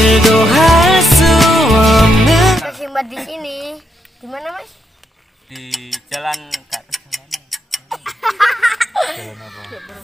berdoa suami Tersimpan di sini. Di mana mas? Di jalan kak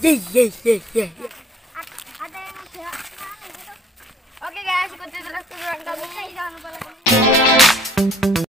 ye ye ye ye. Ada yang gitu? oke guys ikuti terus tujuan kami. jangan lupa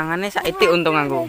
mangane saiti untung aku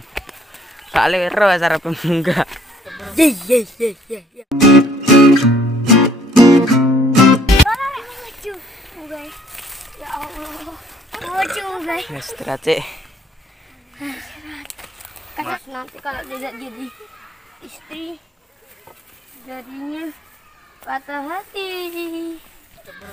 soalnya ero acara enggak Ye ye ye ye. Ya Allah. Lucu, guys. ya istirahat Kasus nanti kalau tidak jadi istri jadinya patah hati.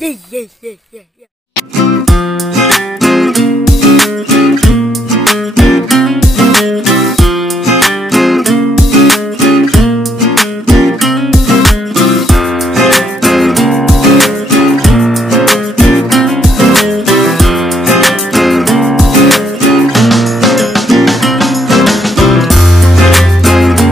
Ye ye ye ye. ye.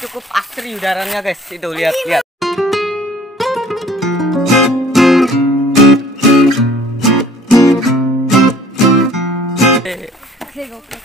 Cukup asri udaranya guys. Itu lihat lihat. Eh, Oke, oke.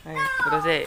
ayo, terus eh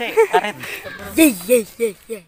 ngaret sih ngaret Ye ye ye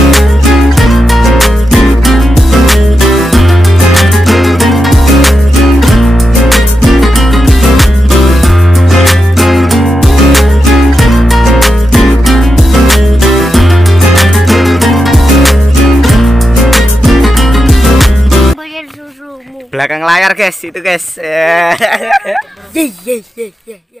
ye. layar guys itu guys. Ye ye ye ye ye.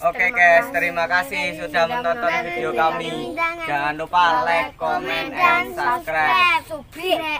Oke guys, terima kasih sudah menonton video kami. Jangan lupa like, and subscribe. Subscribe.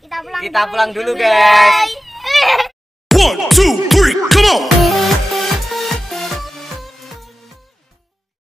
Kita pulang. Kita pulang dulu guys. One, two, three, come on!